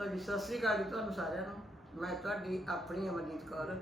ਲਓ ਜੀ ਸਤਿ ਸ੍ਰੀ ਅਕਾਲ ਜੀ ਤੁਹਾਨੂੰ ਸਾਰਿਆਂ ਨੂੰ। ਮੈਂ ਤੁਹਾਡੀ ਆਪਣੀ ਅਮਰਜੀਤ ਕੌਰ।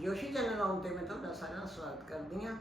ਜੋਸ਼ੀ ਚੈਨਲ ਆਉਣ ਤੇ ਮੈਂ ਤੁਹਾਡਾ ਸਾਰਿਆਂ ਦਾ ਸਵਾਗਤ ਕਰਦੀ ਹਾਂ।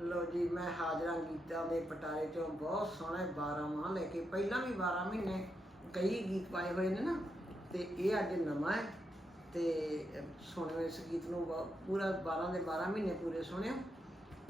ਲਓ ਜੀ, ਮੈਂ ਹਾਜ਼ਰਾਂ ਗੀਤਾਂ ਦੇ ਪਟਾਰੇ ਚੋਂ ਬਹੁਤ ਸੋਹਣੇ 12 ਮਾਹ ਲੈ ਕੇ ਪਹਿਲਾਂ ਵੀ 12 ਮਹੀਨੇ ਕਈ ਗੀਤ ਪਾਏ ਹੋਏ ਨੇ ਨਾ, ਤੇ ਇਹ ਅੱਜ ਨਵਾਂ ਹੈ। ਤੇ ਸੁਣਿਓ ਇਸ ਗੀਤ ਨੂੰ ਬਹੁਤ- ਪੂਰਾ 12 ਦੇ 12 ਮਹੀਨੇ ਪੂਰੇ ਸੁਣਿਓ।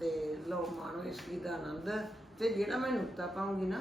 ਤੇ ਲਓ ਮਾਣੋ ਇਸ ਗੀਤ ਦਾ ਆਨੰਦ। ਤੇ ਜਿਹੜਾ ਮੈਂ ਨੁਕਤਾ ਪਾਉਂਗੀ ਨਾ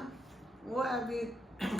ਉਹ ਹੈ ਵੀ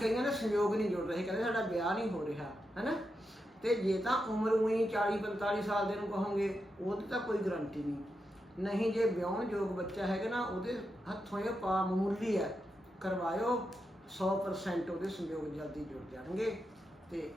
ਕਈਆਂ ਦੇ ਸੰਯੋਗ ਨਹੀਂ ਜੁੜ ਰਹੇ, ਕਹਿੰਦੇ ਸਾਡਾ ਵਿਆਹ ਨਹੀਂ ਹੋ ਰਿਹਾ, ਹੈਨਾ? ਤੇ ਜੇ ਤਾਂ ਉਮਰ ਉਹੀ 40 45 ਸਾਲ ਦੇ ਨੂੰ ਕਹੋਗੇ, ਉਹਦੀ ਤਾਂ ਕੋਈ ਗਰੰਟੀ ਨਹੀਂ। ਨਹੀਂ ਜੇ ਵਿਆਹਣ ਯੋਗ ਬੱਚਾ ਹੈਗਾ ਨਾ, ਉਹਦੇ ਹੱਥੋਂ ਇਹ ਪਾ ਮਾਮੂਲੀ ਹੈ, ਕਰਵਾਇਓ 100% ਉਹਦੇ ਸੰਯੋਗ ਜਲਦੀ ਜੁੜ ਜਾਣਗੇ। ਤੇ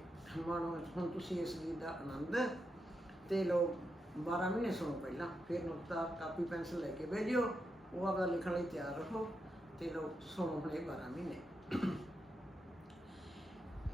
ਮਾਣੋ ਹੁਣ ਤੁਸੀਂ ਇਸ ਗੀਤ ਦਾ ਆਨੰਦ, ਤੇ ਲੋ 12 ਮਹੀਨੇ ਸੁਣੋ ਪਹਿਲਾਂ, ਫਿਰ ਨੁਕਤਾ, ਕਾਪੀ, ਪੈਨਸਲ ਲੈ ਕੇ ਭੇਜਿਓ ਉਹ ਆਪਦਾ ਲਿਖਣ ਲਈ ਤਿਆਰ ਰਹੋ। ਤੇ ਲੋ ਸੁਣੋ 12 ਮਹੀਨੇ।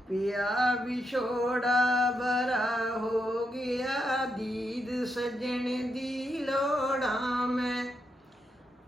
ਪਿਆ ਵਿਛੋੜਾ ਬਰਾ ਹੋ ਗਿਆ, ਦੀਦ ਸਜਣ ਦੀ ਲੋੜਾਂ ਮੈਂ।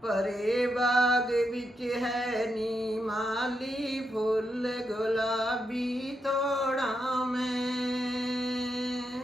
ਪਰੇ ਬਾਗ ਵਿੱਚ ਹੈ ਨੀ ਮਾਲੀ ਫੁੱਲ, ਗੁਲਾਬੀ ਤੋੜਾਂ ਮੈਂ।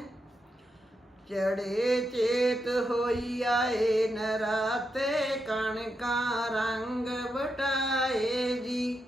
ਚੜੇ ਚੇਤ ਹੋਈ ਆਏ ਨਰਾਤੇ ਰੰਗ ਵਟਾਏ ਜੀ।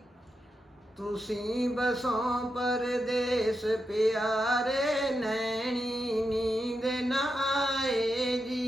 ਤੁਸੀਂ ਬਸੋਂ ਪਰਦੇਸ ਪਿਆਰੇ ਨੈਣੀ ਨੀਂਦ ਨਾ ਆਏ ਜੀ।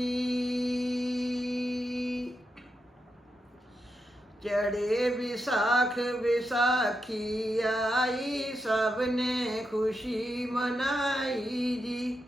ਚੜੇ ਵਿਸਾਖ ਵਿਸਾਖੀ ਆਈ ਸਭ ਨੇ ਖੁਸ਼ੀ ਮਨਾਈ ਜੀ।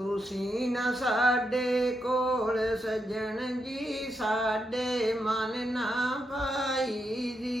ਤੁਸੀਂ ਨਾ ਸਾਡੇ ਕੋਲ ਸੱਜਣ ਜੀ, ਸਾਡੇ ਮਨ ਨਾ ਪਾਈ ਜੀ।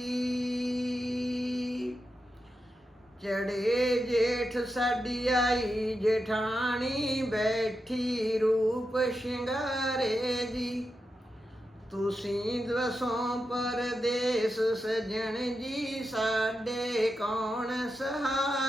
ਚੜੇ ਜੇਠ ਸਾਡੀ ਆਈ, ਜਠਾਣੀ ਬੈਠੀ ਰੂਪ ਸ਼ਿੰਗਾਰੇ ਜੀ। ਤੁਸੀਂ ਦਵਸੋਂ ਪਰਦੇਸ ਸਜਣ ਜੀ, ਸਾਡੇ ਕੌਣ ਸਹਾਰੇ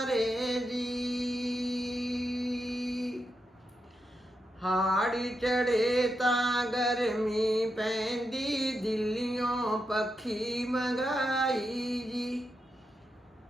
ਹਾੜੀ ਚੜੇ ਤਾਂ ਗਰਮੀ ਪੈਂਦੀ ਦਿੱਲੀੋਂ ਪੱਖੀ ਮੰਗਾਈ ਜੀ।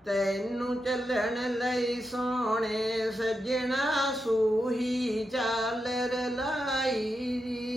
ਤੈਨੂੰ ਚੱਲਣ ਲਈ ਸੋਹਣੇ ਸੱਜਣਾ ਸੂਹੀ ਚਾਲਰ ਲਾਈ ਜੀ।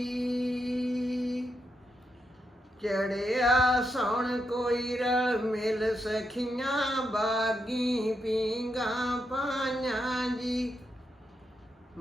ਚੜਿਆ ਸੌਣ ਕੋਈ ਰਲ ਮਿਲ, ਸਖੀਆਂ ਬਾਗੀ ਪੀਂਗਾ ਪਾਈਆਂ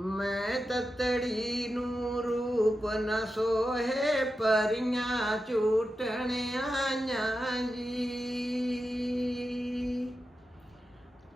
ਮੈਂ ਤਤੜੀ ਨੂੰ ਰੂਪ ਨ ਸੋਹੇ ਪਰੀਆਂ ਝੂਟਣ ਆਈਆਂ ਜੀ।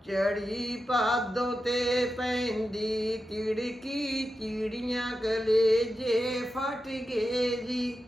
ਚੜੀ ਪਾਦੋਂ ਤੇ ਪੈਂਦੀ ਤਿੜਕੀ ਚਿੜੀਆਂ ਕਲੇਜੇ ਫਟ ਗਏ ਜੀ।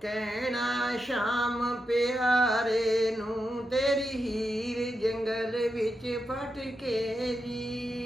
ਕਹਿਣਾ ਸ਼ਾਮ ਪਿਆਰੇ ਨੂੰ ਤੇਰੀ ਹੀਰ ਜੰਗਲ ਵਿੱਚ ਫਟ ਕੇ ਜੀ।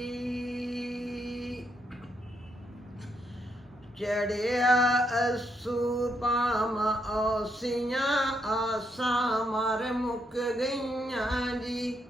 ਚੜਿਆ ਅਸੂ ਪਾਮ ਔਸੀਆਂ, ਆਸਾਂ ਮਰ ਮੁੱਕ ਗਈਆਂ ਜੀ।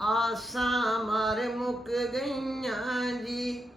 ਆਸਾਂ ਮਰ ਮੁੱਕ ਗਈਆਂ ਜੀ।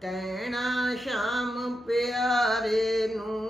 ਕਹਿਣਾ ਸ਼ਾਮ ਪਿਆਰੇ ਨੂੰ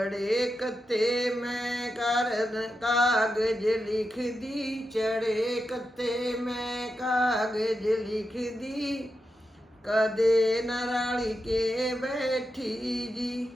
ਚੜੇ ਕੱਤੇ ਮੈਂ ਕਰਨ ਕਾਗਜ਼ ਲਿਖਦੀ ਚੜੇ ਕੱਤੇ ਮੈਂ ਕਾਗਜ਼ ਲਿਖਦੀ। ਕਦੇ ਨਾ ਰਲੀ ਕੇ ਬੈਠੀ ਜੀ,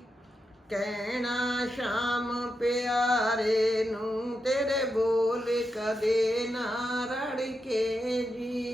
ਕਹਿਣਾ ਸ਼ਾਮ ਪਿਆਰੇ ਨੂੰ ਤੇਰੇ ਬੋਲ ਕਦੇ ਨਾ ਰੜ ਕੇ ਜੀ।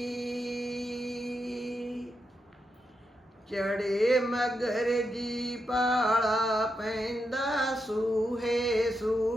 ਚੜੇ ਮਗਰ ਜੀ ਪਾਲਾ ਪੈਂਦਾ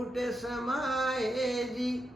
ਸੂਟ ਸਮਾਏ ਜੀ।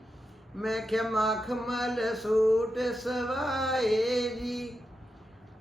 ਮੈਂ ਕਿਹਾ ਮਖਮਲ ਸੂਟ ਸਵਾਏ ਜੀ।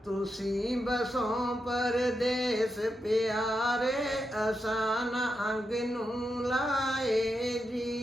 ਤੁਸੀਂ ਬਸੋਂ ਪਰਦੇਸ ਪਿਆਰੇ ਅਸਾਨ ਅੰਗ ਨੂੰ ਲਾਏ ਜੀ।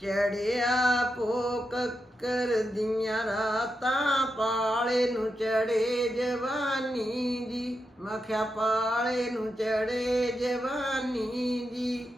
ਚੜਿਆ ਪੋਕ ਕਰਦੀਆਂ ਰਾਤਾਂ ਪਾਲੇ ਨੂੰ ਚੜੇ ਜਵਾਨੀ ਜੀ। ਮਖਿਆ ਪਾਲੇ ਨੂੰ ਚੜੇ ਜਵਾਨੀ ਜੀ।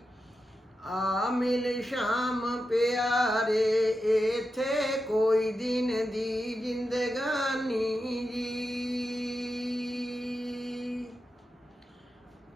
ਆ ਮਿਲ ਸ਼ਾਮ ਪਿਆਰੇ ਇਥੇ ਕੋਈ ਦਿਨ ਦੀ ਜ਼ਿੰਦਗਾਨੀ ਜੀ।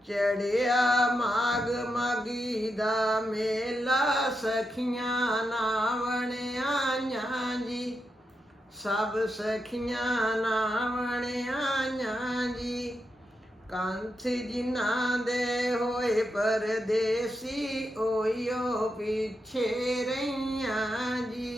ਚੜਿਆ ਮਾਗ ਮਾਗੀ ਦਾ ਮੇਲਾ ਸਖੀਆਂ ਨਾਵਣਿਆਈਆਂ ਜੀ ਸਭ ਸਖੀਆਂ ਨਾਵਣਿਆਈਆਂ ਜੀ ਕੰਥ ਜਿਨ੍ਹਾਂ ਦੇ ਹੋਏ ਪਰਦੇਸੀ ਓਯੋ ਪਿੱਛੇ ਰਹੀਆਂ ਜੀ।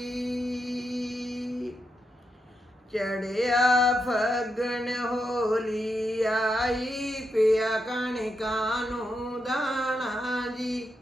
ਚੜਿਆ ਫਗਣ ਹੋਲੀ ਆਈ, ਪਿਆ ਕਣਕਾਂ ਨੂੰ ਦਾਣਾ ਜੀ।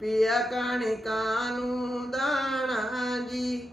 ਪਿਆ ਕਣਕਾਂ ਨੂੰ ਦਾਣਾ ਜੀ।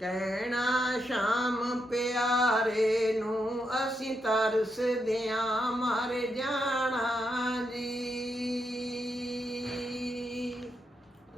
ਕਹਿਣਾ ਸ਼ਾਮ ਪਿਆਰੇ ਨੂੰ ਤਰਸਦਿਆਂ ਮਰ ਜਾਣਾ ਜੀ।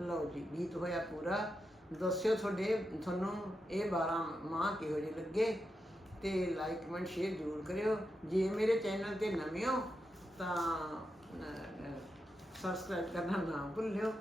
ਲਓ ਜੀ, ਗੀਤ ਹੋਇਆ ਪੂਰਾ। ਦੱਸਿਓ ਤੁਹਾਡੇ, ਤੁਹਾਨੂੰ ਇਹ 12 ਮਾਹ ਕਿਹੋ ਜਿਹੇ ਲੱਗੇ ਤੇ ਲਾਈਕ ਕਮੈਂਟ ਸ਼ੇਅਰ ਜ਼ਰੂਰ ਕਰਿਓ। ਜੇ ਮੇਰੇ ਚੈਨਲ ਤੇ ਨਵੇਂ ਹੋ, ਤਾਂ ਸਬਸਕ੍ਰਾਈਬ ਕਰਨਾ ਨਾ ਭੁੱਲਿਓ।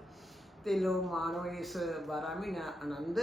ਤੇ ਲੋ ਮਾਣੋ ਇਸ 12 ਮਹੀਨਾ ਆਨੰਦ।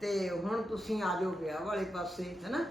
ਤੇ ਹੁਣ ਤੁਸੀਂ ਆ ਜਾਓ ਵਿਆਹ ਵਾਲੇ ਪਾਸੇ, ਹੈਨਾ?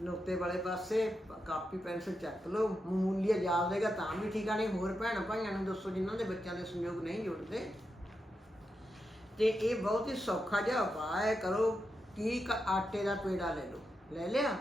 ਨੁਕਤੇ ਵਾਲੇ ਪਾਸੇ, ਕਾਪੀ, ਪੈਨਸਲ ਚੱਕ ਲਓ ਮਾਮੂਲੀ ਜਾਪ ਦੇਗਾ ਤਾਂ ਵੀ ਠੀਕ ਆ, ਨਹੀਂ ਹੋਰ ਭੈਣ ਭਾਈਆਂ ਨੂੰ ਦੱਸੋ ਜਿਨ੍ਹਾਂ ਦੇ ਬੱਚਿਆਂ ਦੇ ਸੰਯੋਗ ਨਹੀਂ ਜੁੜਦੇ। ਤੇ ਇਹ ਬਹੁਤ ਹੀ ਸੌਖਾ ਜਿਹਾ ਉਪਾਅ ਹੈ, ਕਰੋ ਕੀ ਆਟੇ ਦਾ ਪੇੜਾ ਲੈ ਲਓ। ਲੈ ਲਿਆ,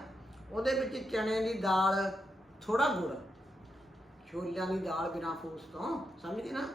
ਉਹਦੇ ਵਿੱਚ ਚਣੇ ਦੀ ਦਾਲ ਥੋੜਾ ਗੁੜ, ਛੋਲਿਆਂ ਦੀ ਦਾਲ ਬਿਨਾਂ ਫੂਸ ਤੋਂ, ਸਮਝ ਗਏ ਨਾ?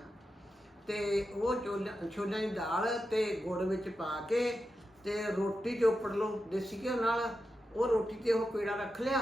ਤੇ ਉਹ ਛੋਲਿਆਂ ਛੋਲਿਆਂ ਦੀ ਦਾਲ ਤੇ ਗੁੜ ਵਿੱਚ ਪਾ ਕੇ ਤੇ ਰੋਟੀ ਚੋਪੜ ਲਓ, ਦੇਸੀ ਘਿਓ ਨਾਲ ਉਹ ਰੋਟੀ ਤੇ ਉਹ ਪੇੜਾ ਰੱਖ ਲਿਆ,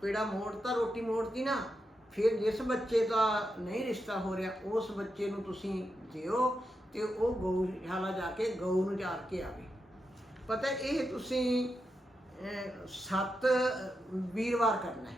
ਪੇੜਾ ਮੋੜਤਾ ਰੋਟੀ ਮੋੜਤੀ ਨਾ, ਫਿਰ ਜਿਸ ਬੱਚੇ ਦਾ ਨਹੀਂ ਰਿਸ਼ਤਾ ਹੋ ਰਿਹਾ, ਉਸ ਬੱਚੇ ਨੂੰ ਤੁਸੀਂ ਦਿਓ ਤੇ ਉਹ ਗਊਸ਼ਾਲਾ ਜਾ ਕੇ ਗਊ ਨੂੰ ਚਾਰ ਕੇ ਆਵੇ। ਪਤਾ ਇਹ ਤੁਸੀਂ ਸੱਤ ਵੀਰਵਾਰ ਕਰਨਾ ਹੈ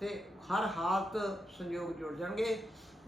ਤੇ ਹਰ ਹਾਲਤ ਸੰਯੋਗ ਜੁੜ ਜਾਣਗੇ।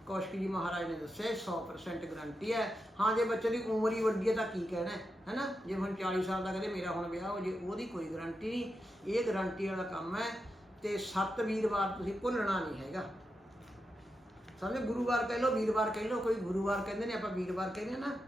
ਕੌਸ਼ਿਕ ਜੀ ਮਹਾਰਾਜ ਨੇ ਦੱਸਿਆ 100% ਗਰੰਟੀ ਹੈ। ਹਾਂ, ਜੇ ਬੱਚੇ ਦੀ ਉਮਰ ਹੀ ਵੱਡੀ ਹੈ ਤਾਂ ਕੀ ਕਹਿਣਾ ਹੈ, ਹੈਨਾ? ਜੇ ਹੁਣ 40 ਸਾਲ ਦਾ ਕਹਿੰਦੇ ਮੇਰਾ ਹੁਣ ਵਿਆਹ ਹੋ ਜੇ, ਉਹਦੀ ਕੋਈ ਗਰੰਟੀ ਨਹੀਂ। ਇਹ ਗਰੰਟੀ ਵਾਲਾ ਕੰਮ ਹੈ ਤੇ ਸੱਤ ਵੀਰਵਾਰ ਤੁਸੀਂ ਭੁੱਲਣਾ ਨਹੀਂ ਹੈਗਾ। ਸਮਝੋ? ਗੁਰੂਵਾਰ ਕਹਿ ਲਓ, ਵੀਰਵਾਰ ਕਹਿ ਲਓ, ਕੋਈ ਗੁਰੂਵਾਰ ਕਹਿੰਦੇ ਨੇ, ਆਪਾਂ ਵੀਰਵਾਰ ਕਹਿੰਦੇ ਹਾਂ ਨਾ।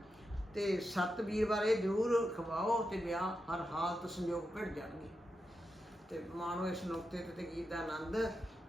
ਤੇ ਸੱਤ ਵੀਰਵਾਰ ਇਹ ਜ਼ਰੂਰ ਖਵਾਓ ਤੇ ਵਿਆਹ ਹਰ ਹਾਲਤ ਸੰਯੋਗ ਭਿੜ ਜਾਣਗੇ। ਤੇ ਮਾਣੋ ਇਸ ਨੁਕਤੇ ਤੇ ਗੀਤ ਦਾ ਆਨੰਦ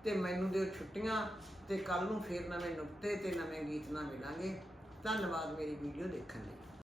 ਤੇ ਮੈਨੂੰ ਦਿਓ ਛੁੱਟੀਆਂ ਤੇ ਕੱਲ ਨੂੰ ਫੇਰ ਨਵੇਂ ਨੁਕਤੇ ਤੇ ਨਵੇਂ ਗੀਤ ਨਾਲ ਮਿਲਾਂਗੇ। ਧੰਨਵਾਦ ਮੇਰੀ ਵੀਡੀਓ ਦੇਖਣ ਲਈ।